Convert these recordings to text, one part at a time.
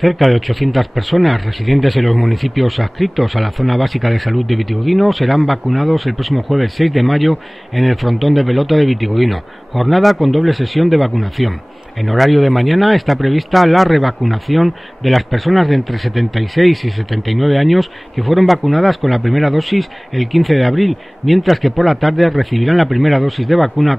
Cerca de 800 personas residentes en los municipios adscritos a la zona básica de salud de Vitigudino serán vacunados el próximo jueves 6 de mayo en el frontón de pelota de Vitigudino, jornada con doble sesión de vacunación. En horario de mañana está prevista la revacunación de las personas de entre 76 y 79 años que fueron vacunadas con la primera dosis el 15 de abril, mientras que por la tarde recibirán la primera dosis de vacuna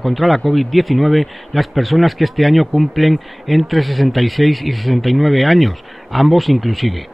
contra la COVID-19 las personas que este año cumplen entre 66 y 69 años ambos inclusive.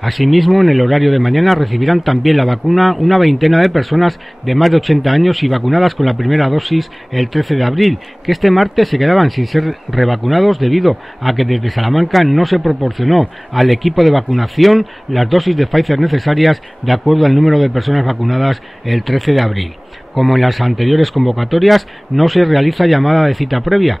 Asimismo, en el horario de mañana recibirán también la vacuna una veintena de personas de más de 80 años y vacunadas con la primera dosis el 13 de abril, que este martes se quedaban sin ser revacunados debido a que desde Salamanca no se proporcionó al equipo de vacunación las dosis de Pfizer necesarias de acuerdo al número de personas vacunadas el 13 de abril. Como en las anteriores convocatorias, no se realiza llamada de cita previa.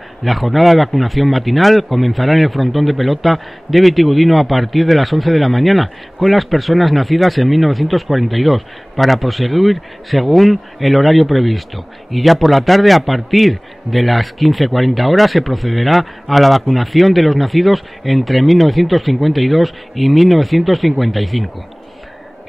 La jornada de vacunación matinal comenzará en el frontón de pelota de Vitigudino a partir de las 11 de la mañana, con las personas nacidas en 1942, para proseguir según el horario previsto. Y ya por la tarde, a partir de las 15.40 horas, se procederá a la vacunación de los nacidos entre 1952 y 1955.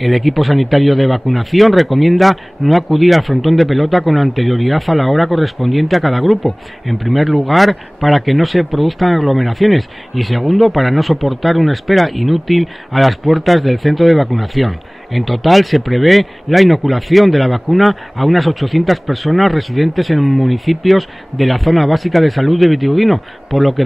El equipo sanitario de vacunación recomienda no acudir al frontón de pelota con anterioridad a la hora correspondiente a cada grupo. En primer lugar, para que no se produzcan aglomeraciones y segundo, para no soportar una espera inútil a las puertas del centro de vacunación. En total se prevé la inoculación de la vacuna a unas 800 personas residentes en municipios de la zona básica de salud de Vitigudino, por lo que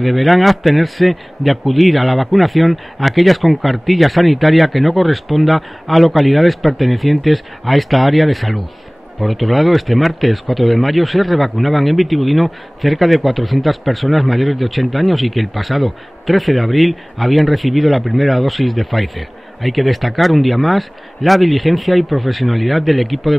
deberán abstenerse de acudir a la vacunación aquellas con cartilla sanitaria que no corresponda a localidades pertenecientes a esta área de salud. Por otro lado, este martes 4 de mayo se revacunaban en Vitigudino cerca de 400 personas mayores de 80 años y que el pasado 13 de abril habían recibido la primera dosis de Pfizer. Hay que destacar un día más la diligencia y profesionalidad del equipo de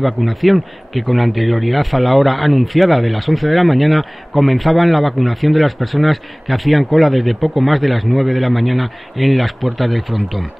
vacunación, que con anterioridad a la hora anunciada de las 11 de la mañana comenzaban la vacunación de las personas que hacían cola desde poco más de las 9 de la mañana en las puertas del frontón.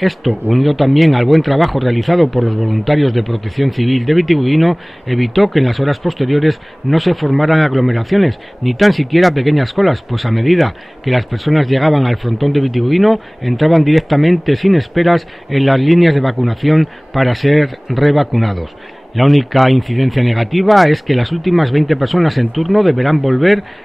Esto, unido también al buen trabajo realizado por los voluntarios de protección civil de Vitigudino, evitó que en las horas posteriores no se formaran aglomeraciones, ni tan siquiera pequeñas colas, pues a medida que las personas llegaban al frontón de Vitigudino, entraban directamente sin esperas en las líneas de vacunación para ser revacunados. La única incidencia negativa es que las últimas 20 personas en turno deberán volver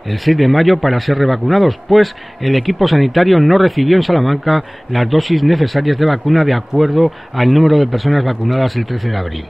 el 6 de mayo para ser revacunados, pues el equipo sanitario no recibió en Salamanca las dosis necesarias de vacuna de acuerdo al número de personas vacunadas el 13 de abril.